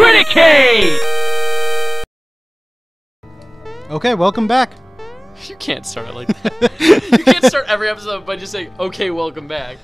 Criticade! Okay, welcome back. You can't start it like that. you can't start every episode by just saying, "Okay, welcome back."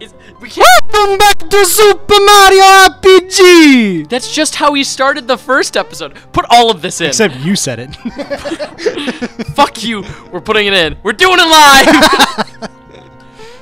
It's, we can't. Welcome back to Super Mario RPG! That's just how we started the first episode. Put all of this in. Except you said it. Fuck you. We're putting it in. We're doing it live.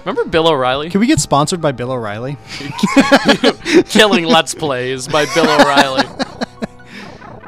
Remember Bill O'Reilly? Can we get sponsored by Bill O'Reilly? Killing Let's Plays by Bill O'Reilly.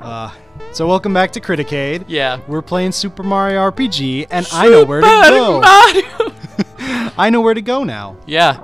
Uh, so welcome back to Criticade. Yeah. We're playing Super Mario RPG, and I know where to go. Mario. I know where to go now. Yeah.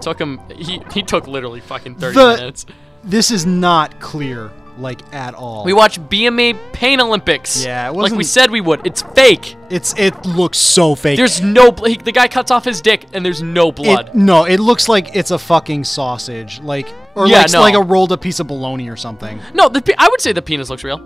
Took him. He he took literally fucking thirty The- minutes. This is not clear, like at all. We watched BMA Pain Olympics. Yeah, it like we said we would. It's fake. it's it looks so fake. There's no. the guy cuts off his dick and there's no blood. It, no, it looks like it's a fucking sausage, like or Yeah, like, no. like a rolled up piece of bologna or something. no, the I would say the penis looks real.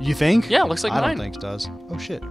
You think? Yeah, it looks like I mine. don't think it does. Oh shit!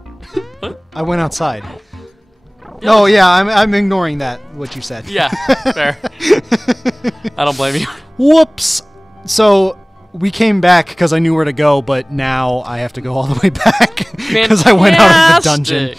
I went outside. No, yeah, I'm I'm ignoring that what you said. Yeah, fair. I don't blame you. Whoops. So we came back because I knew where to go, but now I have to go all the way back because I went out of the dungeon.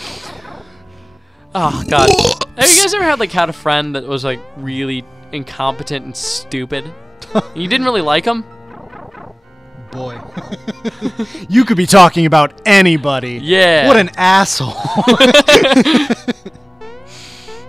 Oh god. Have you guys ever had like had a friend that was like really incompetent and stupid? you didn't really like him? Boy, you could be talking about anybody. Yeah. What an asshole.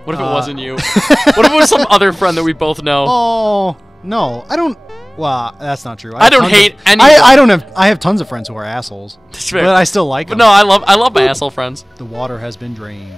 What if it Uh, wasn't you? what if it was some other friend that we both know? oh no, I don't. Well, that's not true. I have don't hate of. I, I don't have. I have tons of friends who are assholes, That's fair. but I still like But them. no, I love I love my asshole friends. The water has been drained.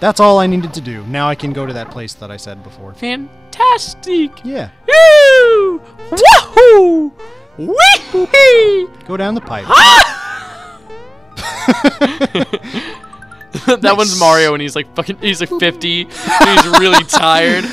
That's all I needed to do. Now I can go to that place that I said before. Fantastic. Yeah, Woo! Wahoo! Wee! go down the pipe. that one's Mario and he's like fucking he's like 50 and he's really tired.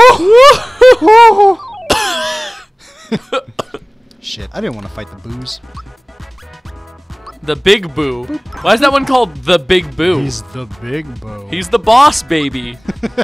Shit, I didn't want to fight the booze. The Big Boo. Why is that one called the Big Boo? He's the big boo. He's the boss baby.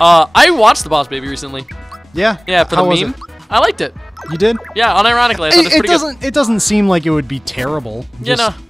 uh, I watched the boss baby recently. yeah, Yeah, for the meme. I liked it. You did? Yeah, unironically, I it, It, it doesn't. It doesn't seem like it would be terrible. good. You Just- know,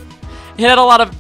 it had a lot of.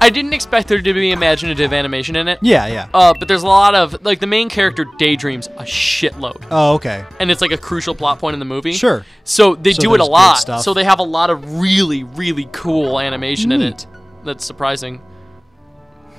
I didn't expect there to be imaginative animation in it. Yeah, yeah. Uh, but there's a lot of like the main character daydreams a shitload, Oh, okay. and it's like a crucial plot point in the movie. Sure. So they So do it a lot. stuff. So they have a lot of really, really cool animation in it. That's surprising.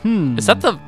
Hmm. Is that the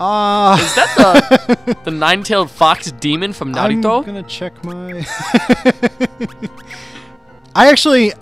Uh, is that the the nine-tailed fox demon from Naruto? I'm gonna check my. I actually.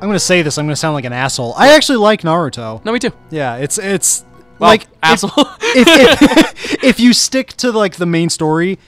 I'm gonna say this. I'm gonna sound like an asshole. I actually like Naruto. No, me too. Yeah, it's it's Well, like if- asshole. if, if, if you stick to like the main story,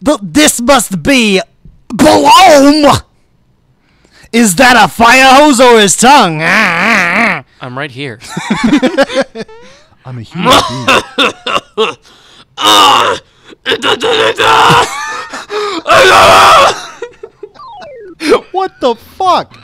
the, this must be Belome. Is that a fire hose or his tongue? I'm right here. I'm a human being. Ah! what the fuck?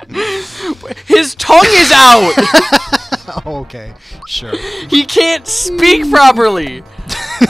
His tongue is out. Oh, okay, sure. he can't speak properly.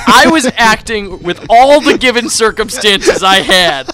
I was acting with all the given circumstances I had.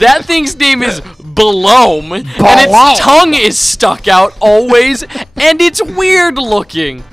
That thing's name is Belome, and its tongue is stuck out always, and it's weird looking.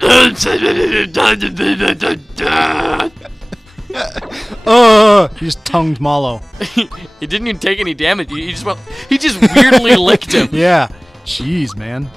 Uh, he just tongued Mallow. he didn't even take any damage. He just went, he just weirdly licked him. Yeah. Jeez, man.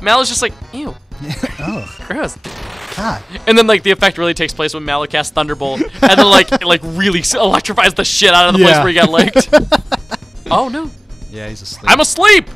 Mallow's just like, ew, Oh, gross. God. And then like the effect really takes place when Malo casts Thunderbolt, and then like it, like really electrifies the shit out of the place where he got licked. oh no, Yeah, he's asleep. I'm asleep.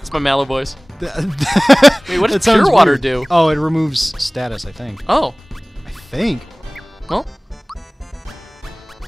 It's my Mallow voice. Wait, what does pure water weird. do? Oh, it removes status, I think. Oh, I think. well,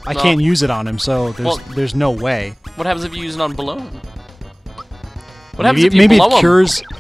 I Well- can't use it on him, so there's Well- there's no way. what happens if you use it on Belome? What maybe happens if you maybe blow it cures.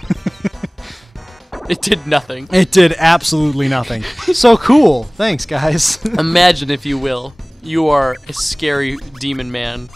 It did nothing. It did absolutely nothing. so cool. Thanks, guys. Imagine, if you will, you are a scary demon man,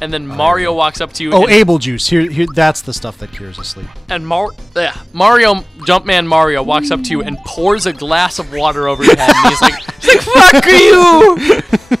and then Mario oh. walks up to you. Oh, able juice. Here, here. That's the stuff that cures asleep. and Mar- yeah, Mario, Jumpman Mario walks up to you and pours a glass of water over your head, and he's like, he's like, "Fuck you!"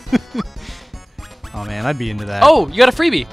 Oh man, I'd be into that. Oh, you got a freebie.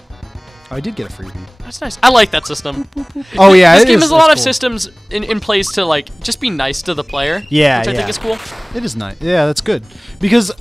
I did get a freebie. That's nice. I like that system. Oh yeah, this it game is- has a lot of cool. systems in, in place to like just be nice to the player. Yeah, which I yeah. think is cool. It is nice. Yeah, that's good because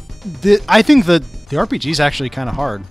the, I think the the RPG is actually kind of hard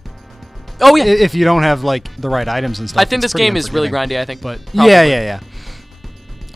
Oh yeah, if you don't have like the right items and stuff. I think this game is really grindy. I think, But Probably. yeah, yeah, yeah.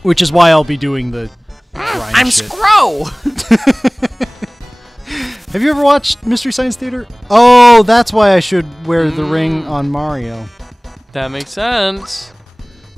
Which is why I'll be doing the. grind I'm shit. Scro. Have you ever watched Mystery Science Theater? Oh, that's why I should wear the ring Mm. on Mario. that makes sense.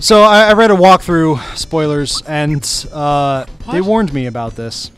So I, I read a walkthrough, spoilers, and uh, they warned me about this.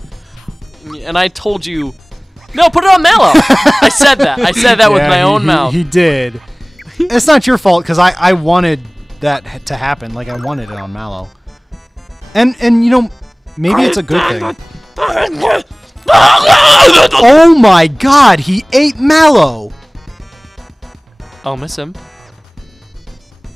And I told you, no, put it on Mallow. I said that. I said that with my he- own he- mouth. He did. it's not your fault because I, I wanted that to happen. Like I wanted it on Mallow. And and you know maybe it's a good thing. Oh my God! He ate Mallow. I'll miss him.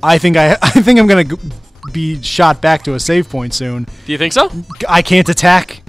I think I I think I'm gonna be shot back to a save point soon. Do you think so? I can't attack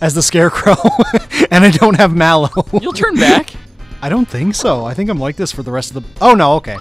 as the Scarecrow, and I don't have Mallow. You'll turn back I don't think so. I think I'm like this for the rest of the. Oh no, okay.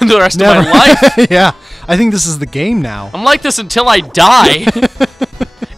the rest Never. of my life. yeah, I think this is the game now. I'm like this until I die.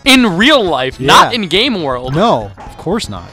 In real life, not in game world. No, of course not.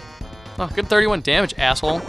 Oh, good 31 damage, asshole.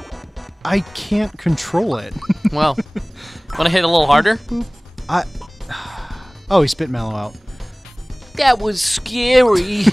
I can't control it. Well, want to hit a little harder? I. Oh, he spit Mallow out. That was scary.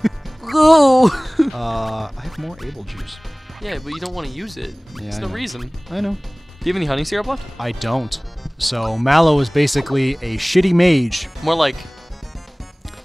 Go. Uh, I have more able juice. Yeah, but you don't want to use it. Yeah, There's no reason. I know. Do you have any honey syrup left? I don't. So Mallow is basically a shitty mage. More like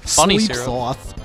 Funny Sleep syrup. sloth.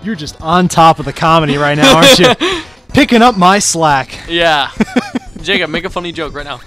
You're just on top of the comedy right now, aren't you? Picking up my slack. yeah. Jacob, make a funny joke right now.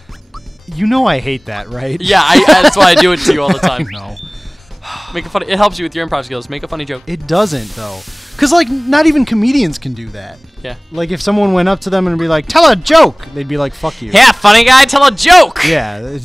You know I hate that, right? Yeah, I, that's why I do it to you all the time. No. Make a funny. It helps you with your improv skills. Make a funny joke. It doesn't though. Cause like not even comedians can do that. Yeah. Like if someone went up to them and be like, "Tell a joke," they'd be like, "Fuck you." Yeah, funny guy, tell a joke. Yeah.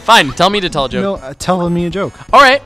Fine, tell me to tell a joke. no, uh, tell me a joke. All right.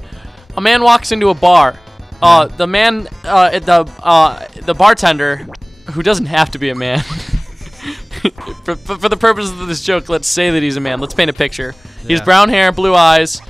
A man walks into a bar. Uh, the man, uh, the uh, the bartender, who doesn't have to be a man. for, for, for the purposes of this joke, let's say that he's a man. Let's paint a picture. Yeah. brown hair, blue eyes,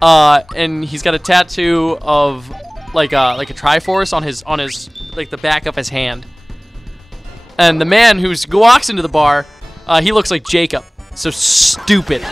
uh, and he's got a tattoo of like a like a Triforce on his on his like the back of his hand. And the man who's who walks into the bar, uh, he looks like Jacob. So stupid.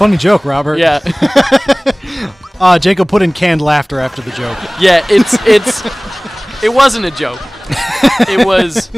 Funny joke, Robert. Yeah. Uh, Jacob put in canned laughter after the joke. Yeah, it's it's it wasn't a joke. It was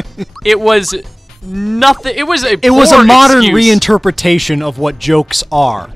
it was nothing. It was a It was a modern excuse. reinterpretation of what jokes are.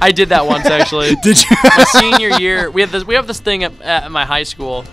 I did that once actually. Did you? my senior year, we have this we have this thing at, at my high school.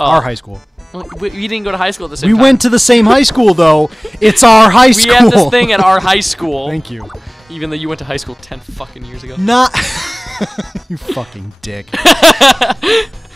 Uh, our high school. We, we didn't go to high school at the same We time. went to the same high school though. It's our high school. We had this thing at our high school. Thank you. Even though you went to high school ten fucking years ago. Not you fucking dick.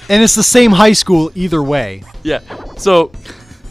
and it's the same high school either way. Yeah. So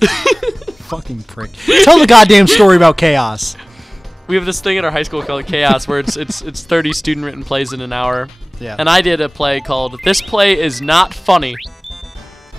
Fucking prick. Tell the goddamn story about chaos. we have this thing at our high school called Chaos, where it's it's it's 30 student written plays in an hour. Yeah. And I did a play called "This Play Is Not Funny,"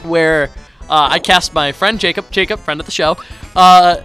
where uh, I cast my friend Jacob, Jacob, friend of the show, uh,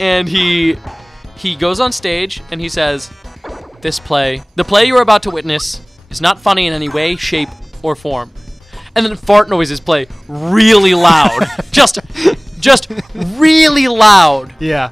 and he he goes on stage and he says, "This play, the play you are about to witness, is not funny in any way, shape, or form." And then fart noises play really loud, just just really loud yeah.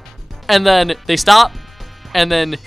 and then they stop, and then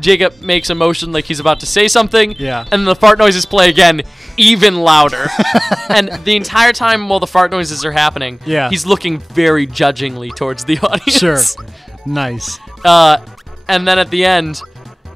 Jacob makes a motion like he's about to say something. Yeah. And the fart noises play again, even louder. and the entire time while the fart noises are happening, Yeah. he's looking very judgingly towards the audience. Sure. Nice. Uh, and then at the end,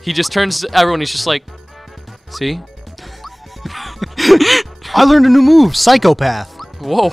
he just turns to everyone. He's just like, "See? I learned a new move, psychopath. Whoa!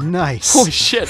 Nice. Holy shit!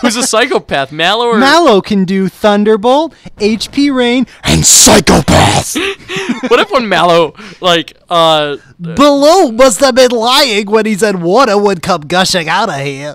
Who's a psychopath, Mallow or Mallow can do Thunderbolt, HP Rain, and Psychopath. what if when Mallow like uh Belome must have been lying when he said water would come gushing out of here.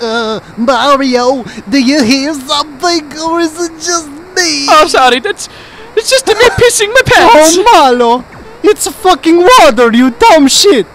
Uh, Mario, do you hear something, or is it just me? Oh, I'm sorry. That's it's just me pissing my pants. Oh, Mallow! It's fucking water, you dumb shit!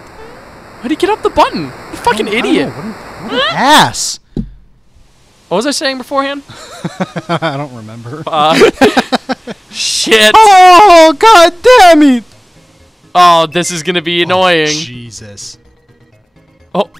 How'd he get up the button? You fucking I don't idiot. know, What, an, what an ass! What was I saying beforehand? I don't remember. Uh, shit. Oh, god damn it! Oh, this is gonna be annoying. Jesus. Oh,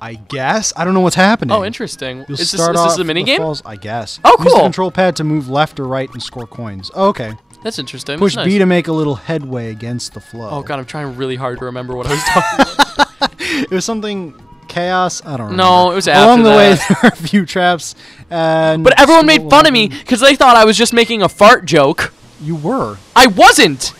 I guess? I don't know what's happening. oh, interesting. You'll Is this, start is this a mini the game? falls- I guess. Oh, cool. Use the control pad to move left or right and score coins. Oh, okay. That's interesting. Push That's B to make a little headway against the flow. Oh god, I'm trying really hard to remember what I was talking. about. It was something chaos. I don't know. No, it was Along the way, there are a few traps, and But everyone made fun of me because they thought I was just making a fart joke. You were. I wasn't.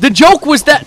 the joke was that.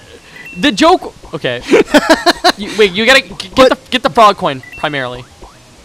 The joke. Okay. you, wait, you gotta get But- the get the frog coin primarily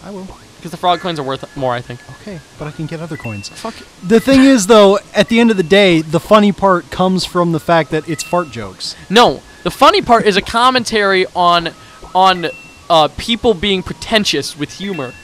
I will. because the frog coins are worth more. I think. Okay, but I can get other coins. Fuck. The thing is, though, at the end of the day, the funny part comes from the fact that it's fart jokes. No, the funny part is a commentary on on uh, people being pretentious with humor.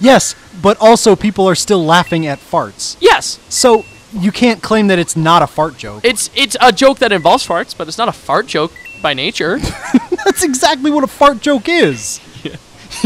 Yes, but also people are still laughing at farts. Yes, So you can't claim that it's not a fart joke. it's it's a joke that involves farts, but it's not a fart joke by nature. That's exactly what a fart joke is.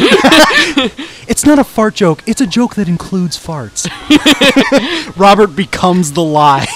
it's not a fart joke. It's a joke that includes farts. Robert becomes the lie.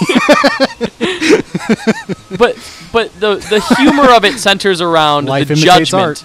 but but the the humor of it centers around Life the judgment. art.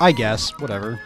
I guess. Whatever.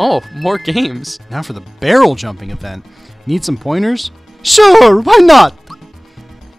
Oh, more games. Now for the barrel jumping event. Need some pointers? Sure, why not?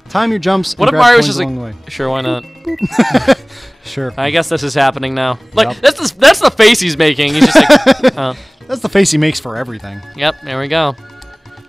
Time your jumps. What if Mario's coins just like, sure, why not? Sure. I guess this is happening now. Like Yup. that's the that's the face he's making. He's just like, oh, That's the face he makes for everything. yep, there we go.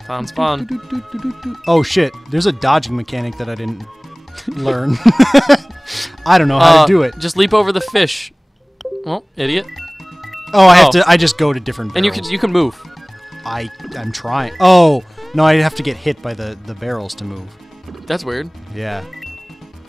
Sounds fun. Oh shit! There's a dodging mechanic that I didn't learn. I don't know how Uh, to do it. Just leap over the fish. Well, idiot. Oh, I have oh. to. I just go to different. And you can you can move. I I'm trying. Oh no! I'd have to get hit by the the barrels to move. That's weird. Yeah.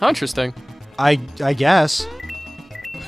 How interesting. I I guess.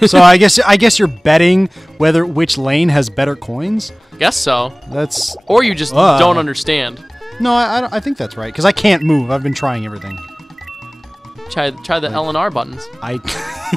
so I guess I guess you're betting whether which lane has better coins. Guess so. That's Or you just Uh. don't understand. no. I I, I think that's right because I can't move. I've been trying everything. Try try the L and R buttons. I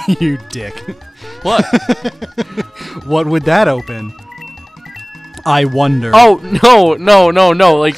you dick. What? What would that open? I wonder. oh no no no no! Like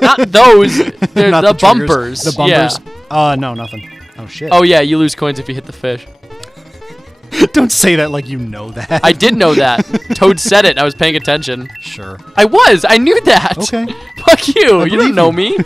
not those. They're Not the, triggers. bumpers. The Yeah. bumpers. Uh no, nothing. Oh shit. Oh yeah, you lose coins if you hit the fish. Don't say that like you know that. I did know that. Toad said it. I was paying attention. sure. I was. I knew that. Okay. Fuck you. you don't know me.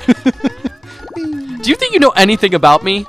Do you think you know anything about me?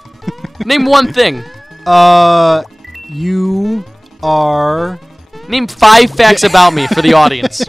Name one thing. Uh, you are. Name five facts about me for the audience.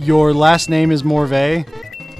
Your last name is Morvay.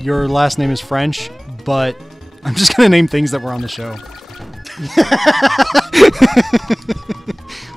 Your last name is French, but I'm just gonna name things that were on the show.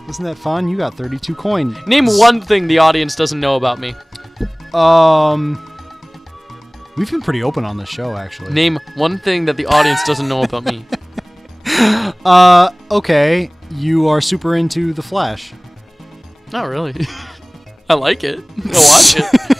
Wasn't that fun? You got 32 coin. Name one thing the audience doesn't know about me. Um, we've been pretty open on the show, actually. Name one thing that the audience doesn't know about me. Uh, okay. You are super into the Flash. Not really. I like it. I'll watch it.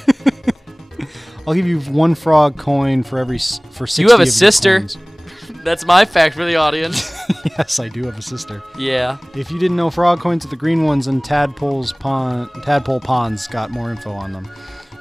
I'll give you one frog coin for every for 60 You have a sister. That's my fact for the audience. yes, I do have a sister. Yeah. If you didn't know, frog coins are the green ones, and tadpoles pond tadpole ponds got more info on them.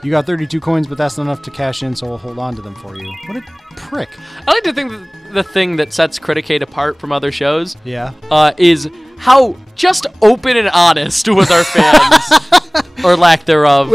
You got 32 coins, but that's not enough to cash in, so we'll hold on to them for you. What a prick! I like to think that the thing that sets Criticade apart from other shows Yeah. uh, is how just open and honest with our fans, or lack thereof.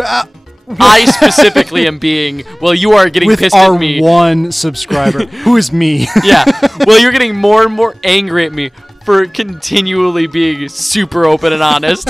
I specifically am being, well, you are getting With pissed our at me. one subscriber, who is me. yeah. Well, you're getting more and more angry at me for continually being super open and honest.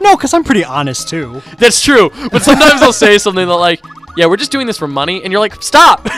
no, because I'm pretty honest too. That's true. But sometimes I'll say something that like, yeah, we're just doing this for money, and you're like, stop.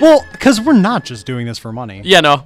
Well, because we're not just doing this for money. yeah, no.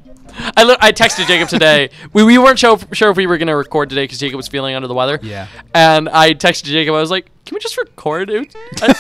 I, li- I texted Jacob today. We, we weren't sure, sure if we were gonna record today because Jacob was feeling under the weather. Yeah. And I texted Jacob. I was like, "Can we just record it?"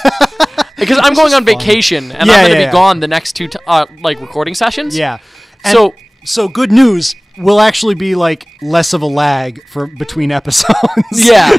Because I'm going is on fun. vacation and Yeah, I'm gonna yeah, be gone the next two t- uh, like recording sessions. Yeah. And So- so good news. We'll actually be like less of a lag for between episodes. Yeah.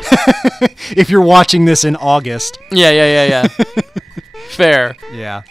if you're watching this in August. Yeah. Yeah. Yeah. Yeah. Fair. Yeah.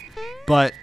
but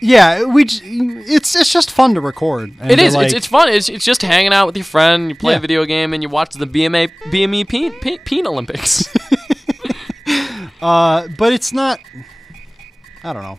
yeah, we j- it's it's just fun to record. And It like- it's, it's fun. It's, it's just hanging out with your friend. You play Yeah. a video game and you watch the BMA BME Peen, Peen, Peen Olympics. uh, but it's not. I don't know.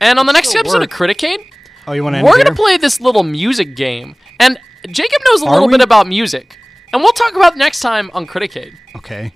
and on the next episode work. of Criticade, Oh, you want to? we're gonna play this little music game. And Jacob knows a Are little we? bit about music, and we'll talk about next time on Criticade. Okay.